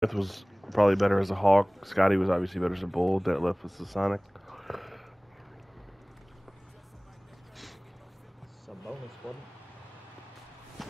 Smith was probably better as a Hawk. Scotty was obviously better as a Bull. That left was the Sonic. Sabonis wasn't.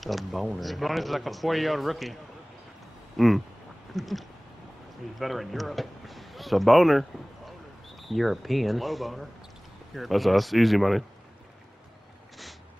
A boner. Sabonis is like a 40 year old rookie. Mm. He's better in Europe. So boner. European. Low boner. That's us. Easy money.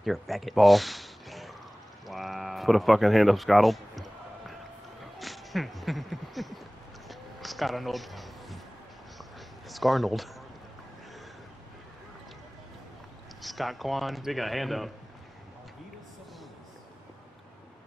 You're a faggot. Ball. Wow. Put a fucking hand up, Scottle. Scott Arnold. Scarnold. Scott Kwan. Big a hand up.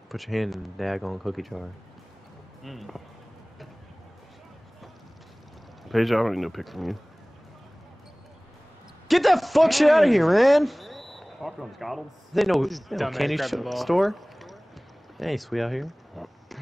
Put your hand in the daggone cookie jar. Mm. Paige, I don't need no pick from you. Get that fuck shit out of here, man! Talk to him, Scottle. They know, they know candy grabbed the sh- ball. store. It ain't sweet out here.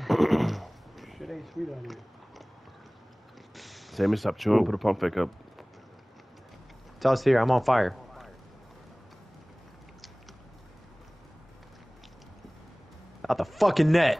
Shit ain't sweet out here. Sammy, stop chewing. Ooh. Put a pump fake up. Tell us here, I'm on fire. Out the fucking net.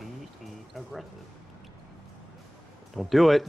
Be aggressive. Don't do it.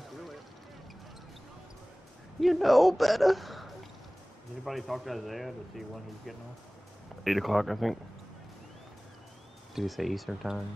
You know better. Anybody talk to Isaiah to see when he's getting off? Eight o'clock, I think. Did he say Eastern time?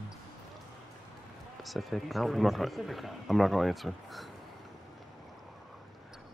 Pacific? Eastern I'm, not gonna- Pacific time. I'm not gonna answer.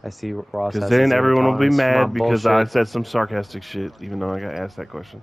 I see Ross. Because then his everyone will be tolerance for my mad because I said some sarcastic shit, even though I got asked that question.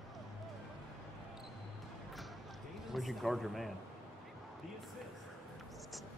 Where'd you guard your man?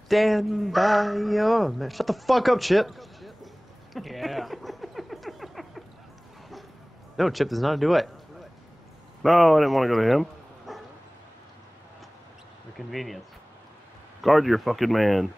Stand by your man. Shut the fuck up, Chip. Yeah. No, Chip does not do it. No, I didn't want to go to him. The convenience. Guard your fucking man.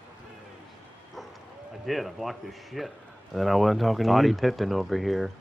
I did. I blocked his shit. And then I wasn't talking to Scotty you. Pippen over here.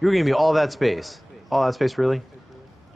You were giving me all that space. All that space, really?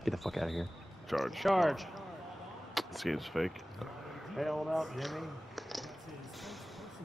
Get the fuck out of here. Charge. Charge. This game's fake. Bailed out, Jimmy.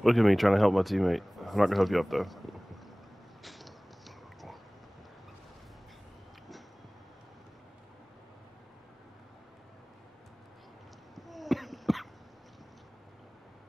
Look at me trying to help my teammate. I'm not gonna help you up though.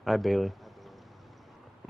Hi, Bailey.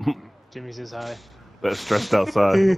Jimmy says hi. That's stressed outside.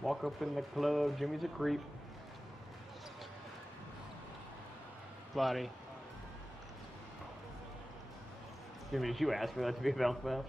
Walk up in the club. Jimmy's a creep. Body. Jimmy, did you ask for that to be a bounce pass?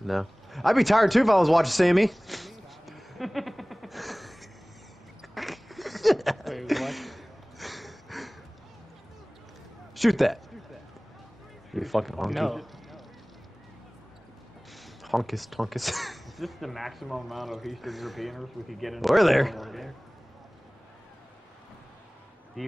No. I'd be tired too if I was watching Sammy. Wait, what? Shoot that. You fucking honky. No. Honkus tonkus. Is this the maximum amount of Eastern Europeaners we could get in? We're there. one game?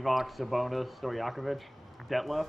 Divac, Sabonis, Stojakovic, Detlef.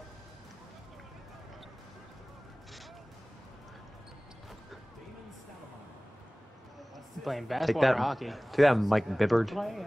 Playing Take basketball that. or hockey? Take that, Mike Bibbard. I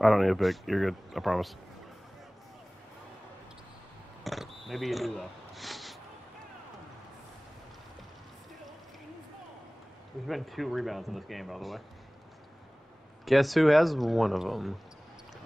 don't need a pick. You're good. I promise. Maybe you do though. There's been two rebounds in this game, by the way. Guess who has one of them?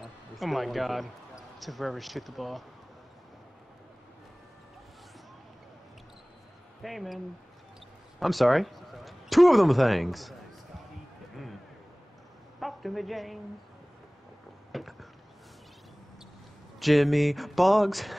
Yeah, Oh my god. game. Took forever to shoot the ball. Cayman. I'm sorry. Two of them things. Hmm. Talk to me, James. Jimmy Boggs.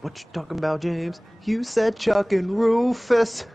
What you talking about, James? You said Chuck and Rufus.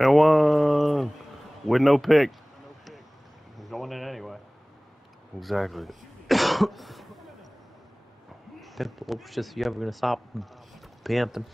And one with no pick. We're going in anyway. Exactly. Pimple, it's just you ever gonna stop pimping?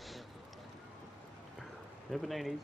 Hippin' ain't easy.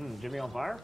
Mm, Jimmy on fire?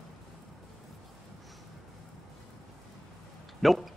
Nope.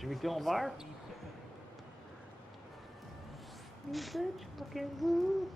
Jimmy still on fire? You said fucking woo.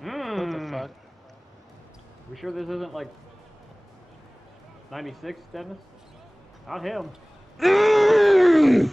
What the Mmm. fuck? We sure this isn't like 96, Dennis? Not him. Mm.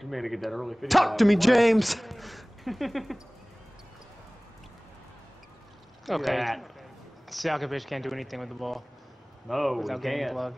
you made to get that early video. Talk to me, James. Look at Okay. that. Stojakovic can't do anything with the ball No, we without getting can't. blood.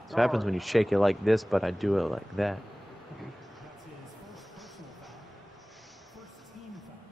That's what happens when you shake it like this, but I do it like that.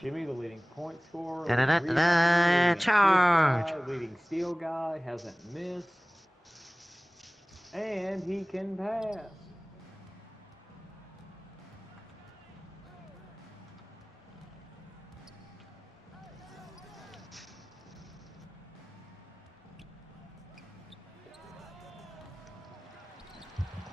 Jimmy, the leading point scorer, Da-da-da-da-da, leading charge. assist guy, leading steal guy, hasn't missed, and he can pass.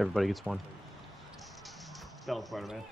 Everybody gets one. Tell Spider-Man.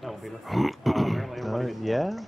Tell him, Peter. Uh, apparently Uh, everybody gets yeah.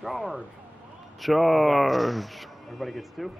charge. Charge. Everybody gets two.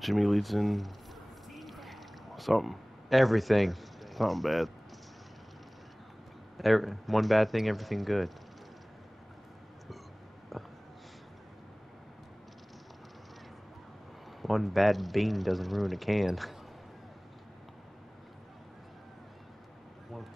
Jimmy leads in something. Everything. Something bad. Every, one bad thing, everything good. One bad bean doesn't ruin a can.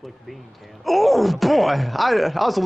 flick bean can. Oh boy! I, I was.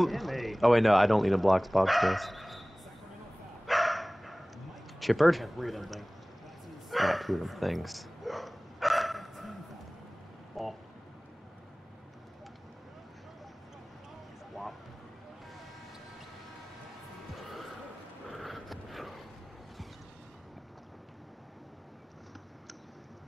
Oh wait, no, I don't need a blocks. Box does. Chippered? Got three of them things. Not two of them things. Ball. Swap.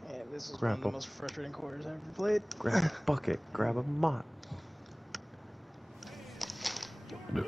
Yeah, this is Grab one of the a- most frustrating quarters I've ever played. Grab a bucket. Grab a mop. Is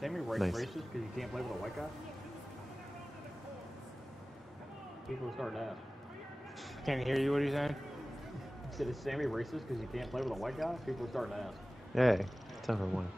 Sammy ra- Nice. racist because you can't play with a white guy? People are starting to ask. Can't hear you. What are you saying? I said, is Sammy racist because you can't play with a white guy? People are starting to ask. Hey, tell her one.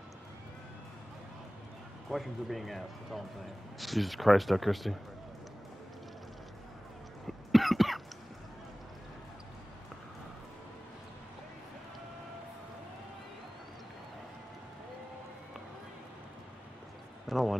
Questions are being asked. That's all I'm saying. Jesus Christ, Doug Christie.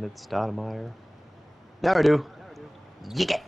I don't want it. Stoudamire. Now I do. Yick it.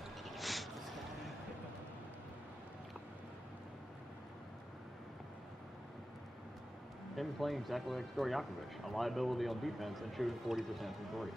Him playing exactly like Stojakovic, a liability on defense and shooting 40% from three.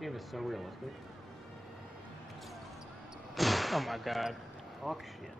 Game is so realistic. Oh my god. Fuck shit.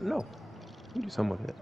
No. You do something with it.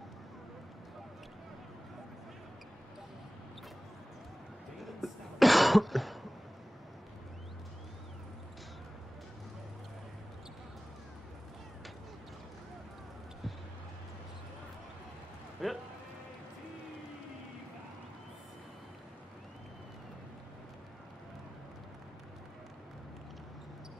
Yep.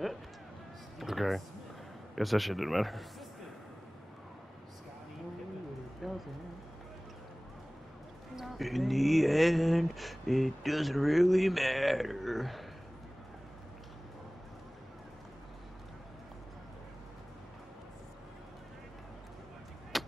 Yep. Okay. Guess that shit didn't matter. In the end, it doesn't really matter.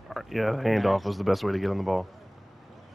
Alright, yeah, the handoff was the best way to get on the ball.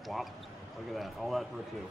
Swap. Look at that. All that for a two.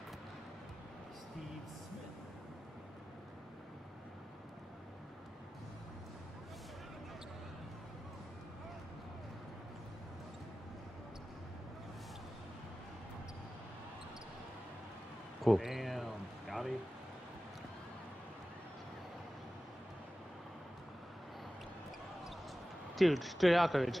Dude, Stojakovic.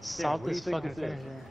Salt what do this you think fucking this is? finisher.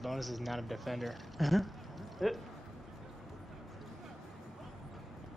Bonus is not a defender. It.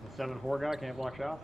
The seven four guy can't block shots.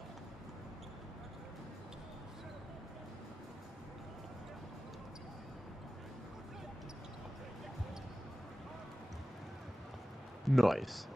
Nice.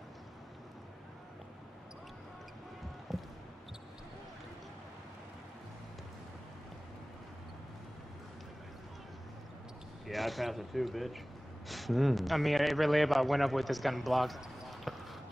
I pass it too, bitch. Hmm. I mean, every layup I went up with this gun blocked.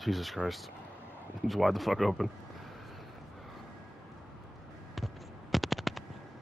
Jesus Christ. It's wide the fuck open.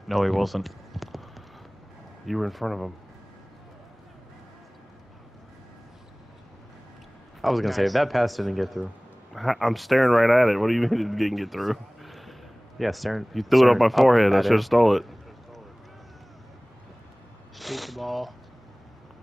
No, he wasn't. You were in front of him. I was gonna say if that pass didn't get through. I'm staring right at it. What do you mean it didn't get through? Yeah, staring. You threw it up my forehead. I should have stole it. Shoot the ball.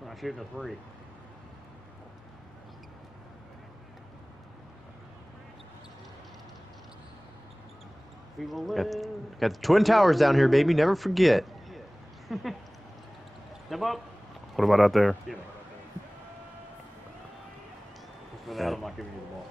We're not shooting a three. We will Got- live. Got the twin towers down here, baby. Never forget. Step up. What about out there? Give me. For that, I'm not giving you the ball.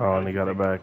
Oh, and he got it back.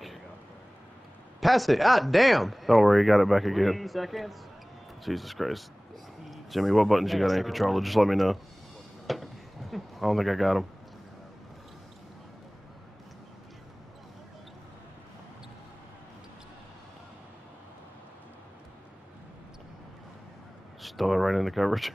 Pass it. Ah, damn. Don't worry, he got it back again. Seconds. Jesus Christ. Jimmy, what buttons you got on your controller? Just let me know. I don't think I got them. Just throw it right in the coverage.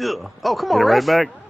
Ugh. Oh, come Get on, it right ref. back.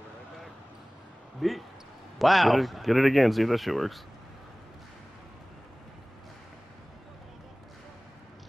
Beat. Get Wow. it, get it again. See if that shit works.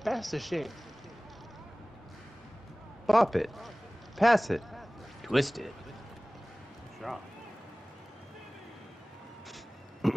That's the shit. Pop it. Pass it. Twist it. Shot.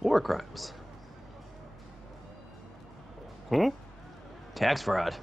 War crimes. Hmm? Tax fraud.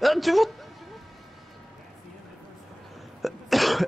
Uh, two-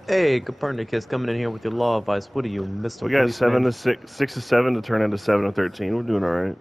hey, Copernicus, coming in here with your law advice. What are you, Mr. We got Policeman? seven to six, six to seven to turn into seven to thirteen. We're doing all right.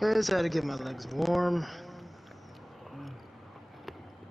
I just had to get my legs warm.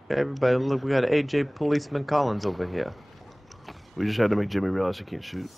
Hey, everybody, look, we got AJ Policeman Collins over here. We just had to make Jimmy realize he can't shoot.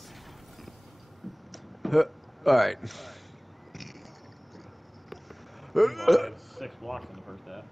All right. Well, six blocks in the first half.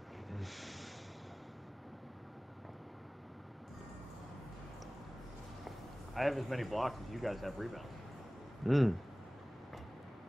I have as many blocks as you guys have rebounds. Hmm.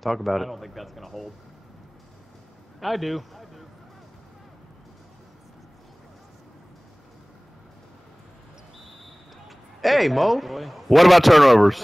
Talk about I it. I don't think that's gonna hold. I do. Hey, Mo. What about turnovers?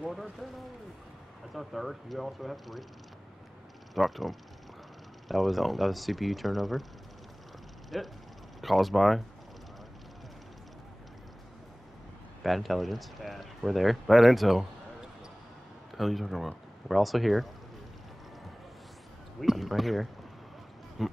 Lord, our turnovers. That's our third. You also have three. Talk to him. That was No. that was CPU turnover. It. Calls by. Bad intelligence. Cash. We're there. Bad intel. The hell are you talking about? We're also here. We. Right here.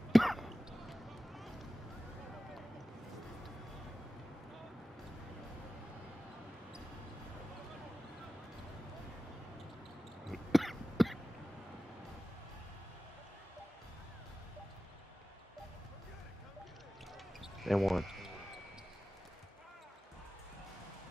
And one.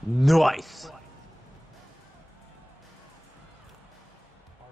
Nice.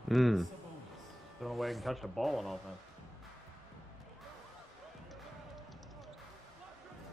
Hmm. The only way I can touch the ball on offense.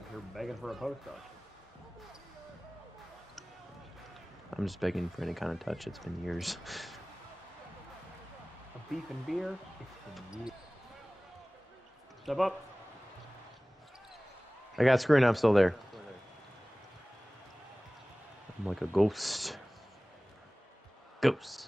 You're begging for a post touch. I'm just begging for any kind of touch. It's been years. A beef and beer. It's been years. Step up. I got screen. I'm still there. I'm like a ghost. Ghost.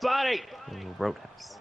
Body! roadhouse.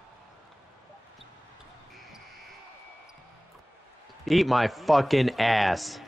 Eat my fucking ass.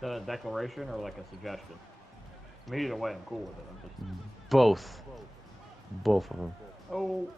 that a declaration or like a suggestion? I mean, either way, I'm cool with it. I'm just. Both. Both of them. Oh,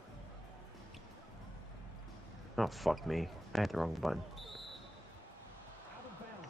Oh, fuck me. I hit the wrong button.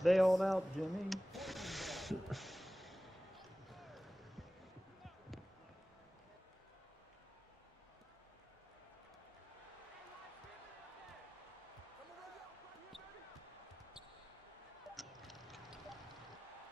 Bailed out, Jimmy.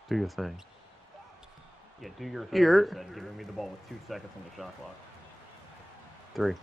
Do your thing. Yeah, do your thing. Here. He said, giving me the ball with two seconds on the shot clock. Three.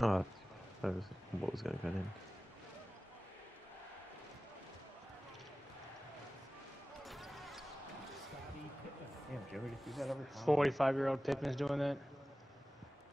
Oh, that was what was gonna cut in. Damn, Jimmy just do that every time. 45 year old Pippen's doing that.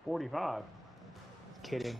45. Kidding.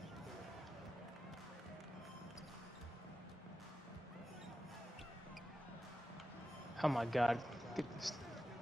Oh my god. Get this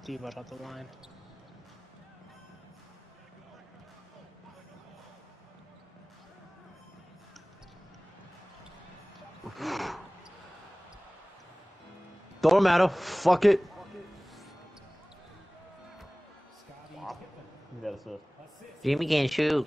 Diva out the line. Don't matter. Fuck it. Flop. Give me. Jimmy can shoot.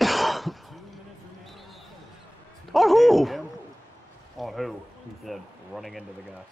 On who? Jim? On who? He said, running into the guy.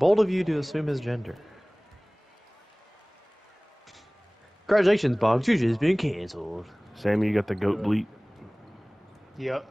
Bold of you to assume his gender. Congratulations, Boggs. You just been cancelled. Sammy, you got the goat bleat. Yep.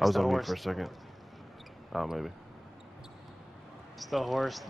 I was It's the on mute horse. for a second. Oh, maybe. It's the horse.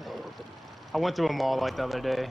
I went through them all like the other day.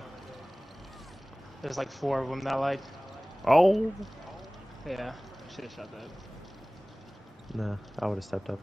There's like four of them that I like. Oh, Yeah. Should have shot that. Nah, I would have stepped up.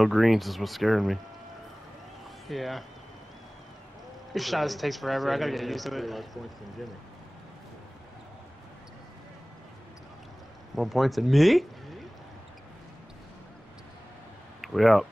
No greens is what's scaring me. Yeah. Your shots takes forever. I gotta get used to it. less points than Jimmy. More points than me? We out.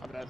My bad.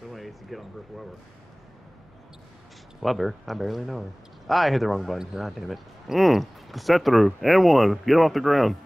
Somebody needs to get on Chris Webber. Weber. I barely know her. Ah, I hit the wrong button. Ah, damn it. Mm, set through and one. Get him off the ground.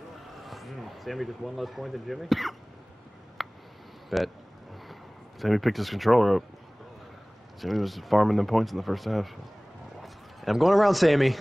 Sammy just one less point than Jimmy? Bet. Sammy picked his controller up. Sammy was farming them points in the first half. I'm going around Sammy.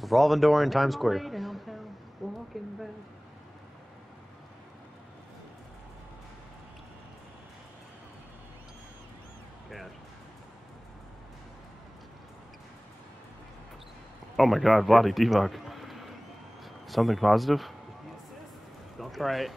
Revolving door in Times Square. Cash. Oh my God, Vlade Divac. Something positive? Right.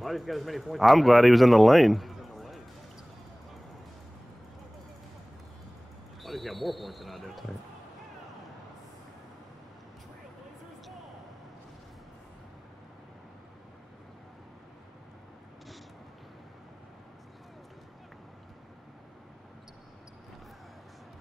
Why's got as many points? I'm glad he was in the lane. Why's got more points than I do?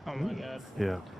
Oh my god. Yeah.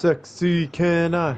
Sexy can I?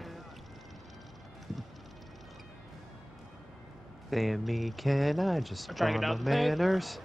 Sammy, can I just I'm trying to on get the out the paint. manners?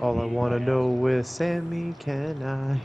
All I wanna know is Sammy, can I?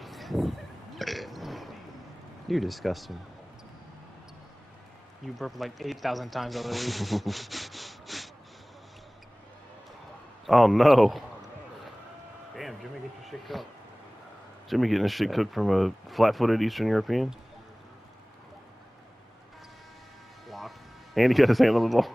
You disgusting. You burped like 8,000 times over the week. Oh no. Oh, Damn, Jimmy, get your shit cooked. Jimmy getting his shit cooked from a flat-footed Eastern European. Block. And he got his hand on the ball.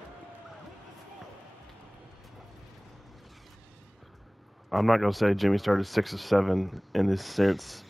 I'm not gonna say Jimmy started six or seven in this sense.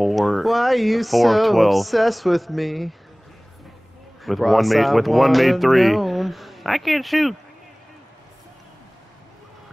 Four Why are you Four so 12. obsessed with me? with Ross, one made with one made three. know. I can't shoot.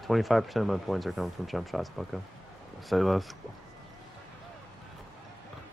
25% of my points are coming from jump shots, Bucko. Say less.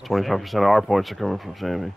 Twenty five percent of our points are coming from Sammy.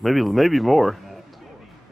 Maybe maybe more.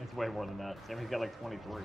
It's way more than that. Sammy's got like 23.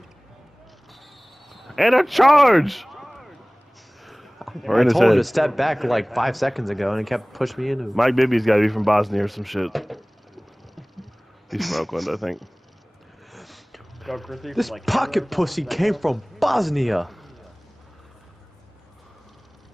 And a charge. Or I in his told him to step back like five seconds ago, and he kept pushing me into. Mike Bibby's got to be from Bosnia or some shit. He's from Oakland, I think. This pocket pussy came from Bosnia.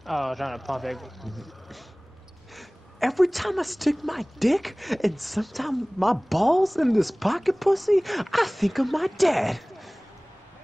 Oh, trying to pump it. Every time I stick my dick and sometimes my balls in this pocket pussy, I think of my dad.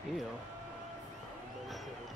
Ew.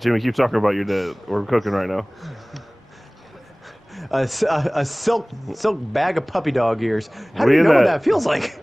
Jimmy, keep talking about your dad. We're cooking right now. A a silk silk bag of puppy dog ears. How do you in know what that. that feels like?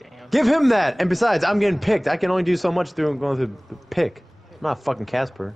Damn. Give him that. And besides, I'm getting picked. I can only do so much through going through the pick. I'm not fucking Casper.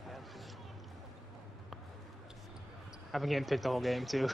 I've been getting picked the whole game too.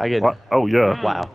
I get What? Oh yeah. wow.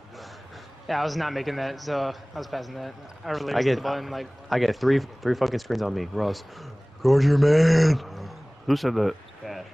Yeah, I was not making that, so I was passing that. I released get- the button like I get three three fucking screens on me. Ross. Go your man. Who said that? Cash.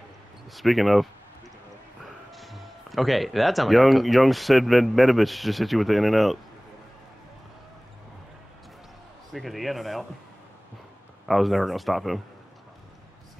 Speaking of, Okay, that's how young young Sid Med- Medovich just hit you with the in and out. Speaking of the in and out, I was never gonna stop him.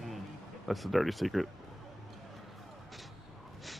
Hmm. That's the dirty secret.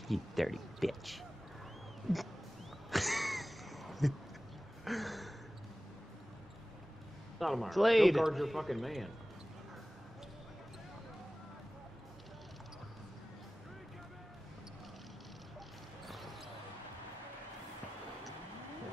You dirty bitch. Sotomayor, Blade. Go card's your fucking man.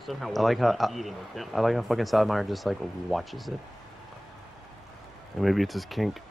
Somehow I like how- not I- eating with them. I like how fucking Sadmeyer just like watches it. And maybe it's his kink.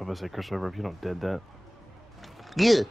I was gonna say, Chris Webber, if you don't dead that. Good.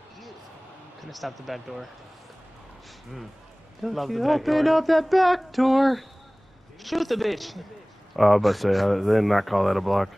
couldn't stop the back door. Don't Love you the back open door. up that back door. Shoot the bitch. Oh, I was about to say, uh, they did not call that a block.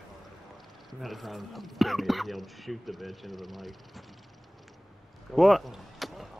The amount of times Sammy has yelled shoot the bitch into the mic. Go What? have fun.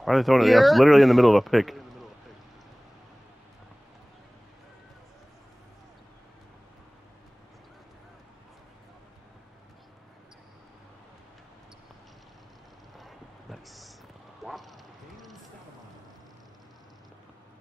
Why are they throwing it? Here. That's literally in the middle of a pick. Nice.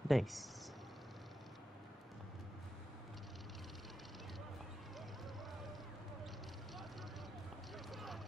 Nice.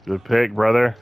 Good pick, brother.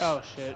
Oh shit.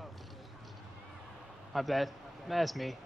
My bad. That's me.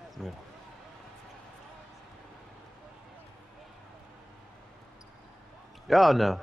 Oh no.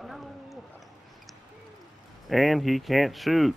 And he can't shoot.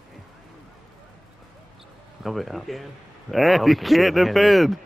Nobody. You Oh. can. And he we can shoot can't can't defend.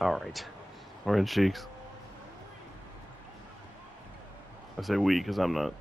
All right. We're in cheeks. I say we because I'm not.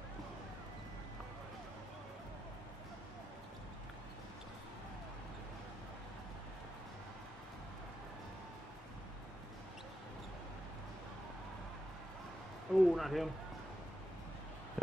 Oh, not him.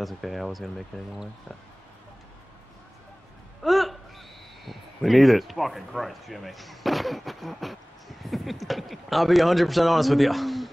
That's okay. I was gonna make it anyway. Uh. We need it. Fucking Christ, Jimmy. I'll be 100% honest with you.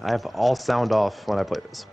I have all sound off when I play this.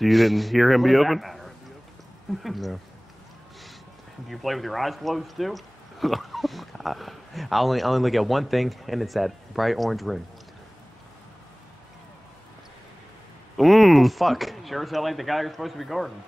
You didn't hear him What be open? No. Do you play with your eyes closed too? I only I only look at one thing, and it's that bright orange rim. Mmm. Fuck! Sure as hell ain't the guy you're supposed to be guarding.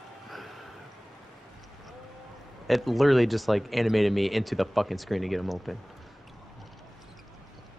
It literally just like animated me into the fucking screen to get him open.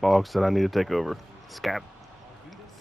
Bog said I need to take over. Scat.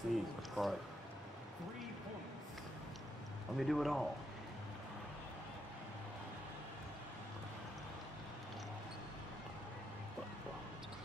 Jesus Christ. Let me do it all.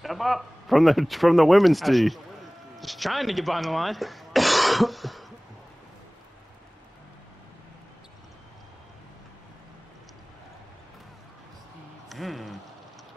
Step up. From the from the women's tee. Just trying to get behind the line.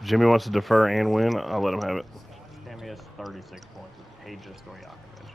Jimmy wants to defer and win. I'll let him have it. Sammy has 36 points with Peja Stojakovic.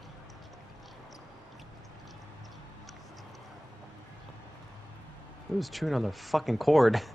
Who's chewing on the fucking cord?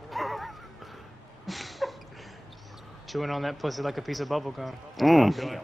Chewing on that pussy like a piece of bubble gum. Mm.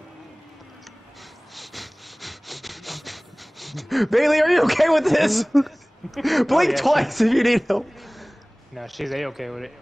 Bailey, are you okay with this? Blink yeah, twice if you need help. No, she's a okay with it.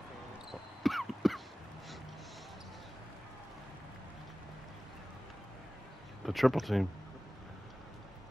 Triple team.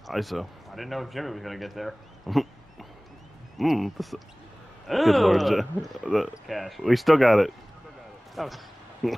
ISO. I didn't know if Jimmy was gonna get there. Mm, this, good lord, Ugh. The- Cash. we still got it. Oh,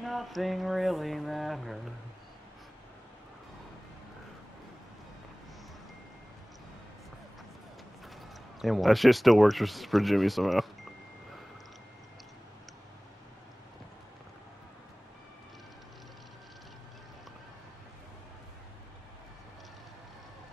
Nothing really matters. That shit still works for, for Jimmy somehow.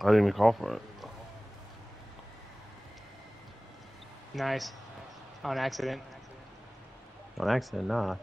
I didn't even call for it. nice. On accident. On accident, nah.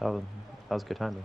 That was that was good timing.